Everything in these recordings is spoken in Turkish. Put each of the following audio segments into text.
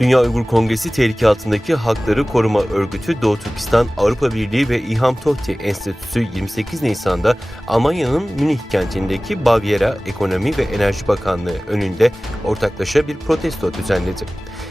Dünya Uygur Kongresi tehlike altındaki hakları koruma örgütü Doğu Türkistan Avrupa Birliği ve İlham Tohti Enstitüsü 28 Nisan'da Almanya'nın Münih kentindeki Baviera Ekonomi ve Enerji Bakanlığı önünde ortaklaşa bir protesto düzenledi.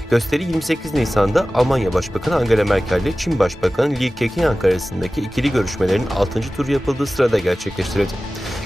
Gösteri 28 Nisan'da Almanya Başbakanı Angela Merkel ile Çin Başbakanı Li Keqiang arasındaki ikili görüşmelerin 6. turu yapıldığı sırada gerçekleştirildi.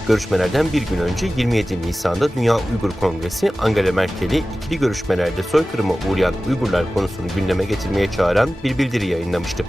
Görüşmelerden bir gün önce 27 Nisan'da Dünya Uygur Kongresi Angela Merkel'i ikili görüşmelerde soykırıma uğrayan Uygurlar konusunu gündeme getirmeye çağıran bir bildiri yayınlamıştı.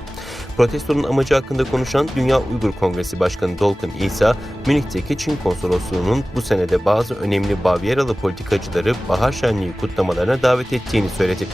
Protestonun amacı hakkında konuşan Dünya Uygur Kongresi Başkanı Dolkun İsa, Münih'teki Çin konsolosluğunun bu senede bazı önemli Bavyeralı politikacıları bahar şenliği kutlamalarına davet ettiğini söyledi.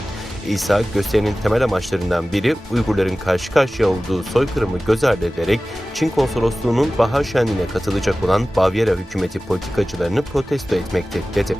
İsa gösterinin temel amaçlarından biri Uygurların karşı karşıya olduğu soykırımı göz ardı ederek Çin konsolosluğunun bahar şenliğine katılacak olan Bavyera hükümeti politikacılarını protesto etmekte dedi.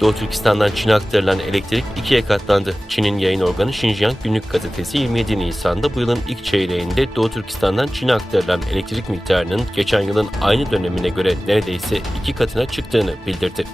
Doğu Türkistan'dan Çin'e aktarılan elektrik ikiye katlandı. Çin'in yayın organı Xinjiang Günlük Gazetesi 27 Nisan'da bu yılın ilk çeyreğinde Doğu Türkistan'dan Çin'e aktarılan elektrik miktarının geçen yılın aynı dönemine göre neredeyse iki katına çıktığını bildirdi.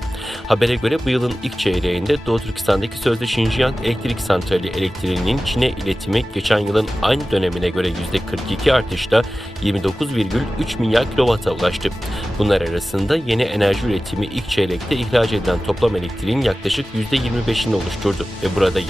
Habere göre bu yılın ilk çeyreğinde Doğu Türkistan'daki sözde Xinjiang Elektrik Santrali elektriğinin Çin'e iletimi geçen yılın aynı dönemine göre %42 artışla 29,3 milyar kilovata ulaştı. Bunlar arasında yeni enerji üretimi ilk çeyrekte ihraç edilen toplam elektriğin yaklaşık %25'ini oluşturdu ve burada 7,5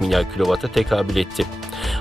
milyar kilowata tekabül etti.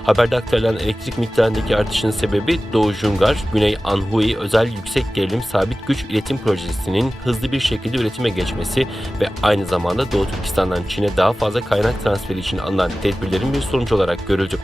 Haberde aktarılan elektrik miktarındaki artışın sebebi Doğu Jungar, Güney Anhui özel yüksek gerilim sabit güç iletim projesinin hızlı bir şekilde üretime geçmesi ve aynı zamanda Doğu Türkistan'dan Çin'e daha fazla kaynak transferi için alınan tedbirlerin bir sonucu olarak görüldü.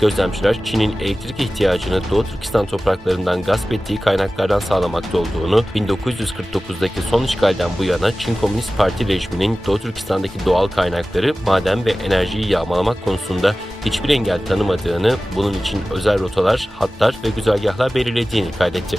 Gözlemciler Çin'in elektrik ihtiyacını Doğu Türkistan topraklarından gasp ettiği kaynaklardan sağlamakta olduğunu, 1949'daki son işgalden bu yana Çin Komünist Parti rejiminin Doğu Türkistan'daki doğal kaynakları, maden ve enerjiyi yağmalamak konusunda hiçbir engel tanımadığını, bunun için özel rotalar, hatlar ve güzergahlar belirlediğini kaydetti.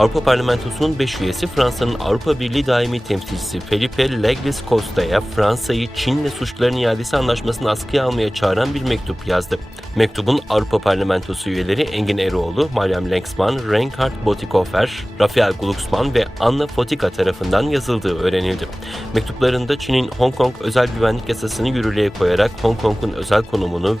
Avrupa Parlamentosu'nun 5 üyesi Fransa'nın Avrupa Birliği daimi temsilcisi Felipe Leglis Costa'ya Fransa'yı Çin'le suçların iadesi anlaşmasını askıya almaya çağıran bir mektup yazdı. Mektubun Avrupa Parlamentosu üyeleri Engin Eroğlu, Mariam Lensman, Reinhard Botikofer, Rafael Glucksmann ve Anna Fotika tarafından yazıldığı öğrenildi. Mektuplarında Çin'in Hong Kong özel güvenlik yasasını yürürlüğe koyarak Hong Kong'un özel konumunu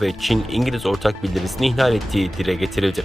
ve Çin-İngiliz ortak bildirisini ihlal ettiği dile getirildi.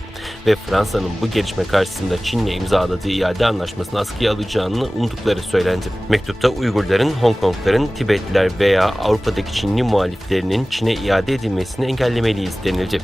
Ve Fransa'nın bu gelişme karşısında Çin'le imzaladığı iade anlaşmasını askıya alacağını umdukları söylendi. Mektupta Uygurların, Hong Kongların, Tibetliler veya Avrupa'daki Çinli muhaliflerinin Çin'e iade edilmesini engellemeliyiz denildi.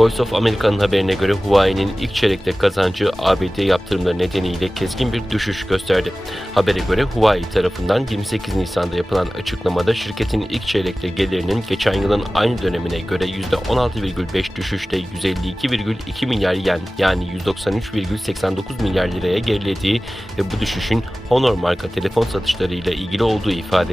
Voice of America'nın haberine göre Huawei'nin ilk çeyrekte kazancı ABD yaptırımları nedeniyle keskin bir düşüş gösterdi. Habere göre Huawei tarafından 28 Nisan'da yapılan açıklamada şirketin ilk çeyrekte gelirinin geçen yılın aynı dönemine göre %16,5 düşüşte 152,2 milyar yen yani 193,89 milyar liraya gerilediği ve bu düşüşün Honor marka telefon satışlarıyla ilgili olduğu ifade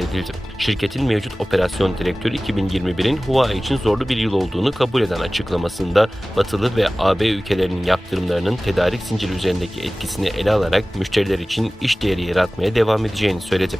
edildi. Şirketin mevcut operasyon direktörü 2021'in Huawei için zorlu bir yıl olduğunu kabul eden açıklamasında Batılı ve AB ülkelerinin yaptırımlarının tedarik zinciri üzerindeki etkisini ele alarak müşteriler için iş değeri yaratmaya devam edeceğini söyledi.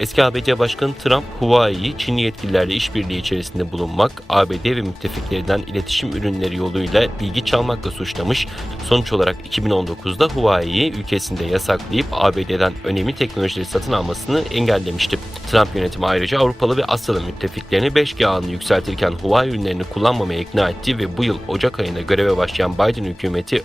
Eski ABD Başkanı Trump, Huawei'yi Çinli yetkililerle işbirliği içerisinde bulunmak, ABD ve müttefiklerinden iletişim ürünleri yoluyla bilgi çalmakla suçlamış. Sonuç olarak 2019'da Huawei'yi ülkesinde yasaklayıp ABD'den önemli teknolojileri satın almasını engellemişti. Trump yönetimi ayrıca Avrupalı ve Asyalı müttefiklerini 5G ağını yükseltirken Huawei ürünlerini kullanmamaya ikna etti ve bu yıl Ocak ayında göreve başlayan Biden hükümeti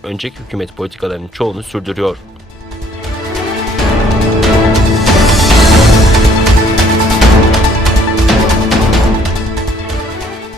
önceki hükümet politikalarının çoğunu sürdürüyor.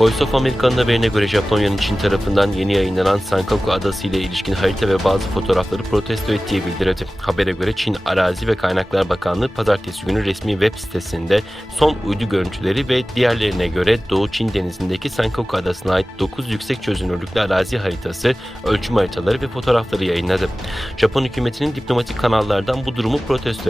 Voice of America'nın haberine göre Japonya'nın Çin tarafından yeni yayınlanan Senkaku Adası ile ilişkin harita ve bazı fotoğrafları protesto ettiği bildirildi. Habere göre Çin Arazi ve Kaynaklar Bakanlığı pazartesi günü resmi web sitesinde son uydu görüntüleri ve diğerlerine göre Doğu Çin denizindeki Senkaku Adası'na ait 9 yüksek çözünürlüklü arazi haritası, ölçüm haritaları ve fotoğrafları yayınladı. Japon hükümetinin diplomatik kanallardan bu durumu protesto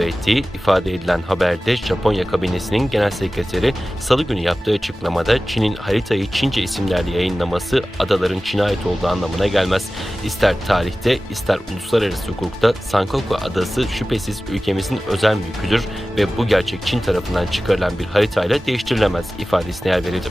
ettiği ifade edilen haberde Japonya kabinesinin genel sekreteri salı günü yaptığı açıklamada Çin'in haritayı Çince isimlerle yayınlaması adaların Çin'e ait olduğu anlamına gelmez. İster tarihte ister uluslararası hukukta Sankaku Adası şüphesiz ülkemizin özel mülküdür ve bu gerçek Çin tarafından çıkarılan bir haritayla değiştirilemez ifadesine yer verildi.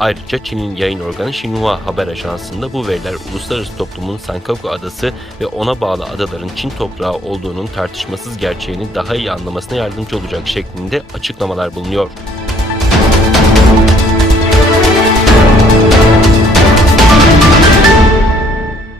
Ayrıca Çin'in yayın organı Xinhua Haber Ajansı'nda bu veriler uluslararası toplumun Sankaku Adası ve ona bağlı adaların Çin toprağı olduğunun tartışmasız gerçeğini daha iyi anlamasına yardımcı olacak şeklinde açıklamalar bulunuyor.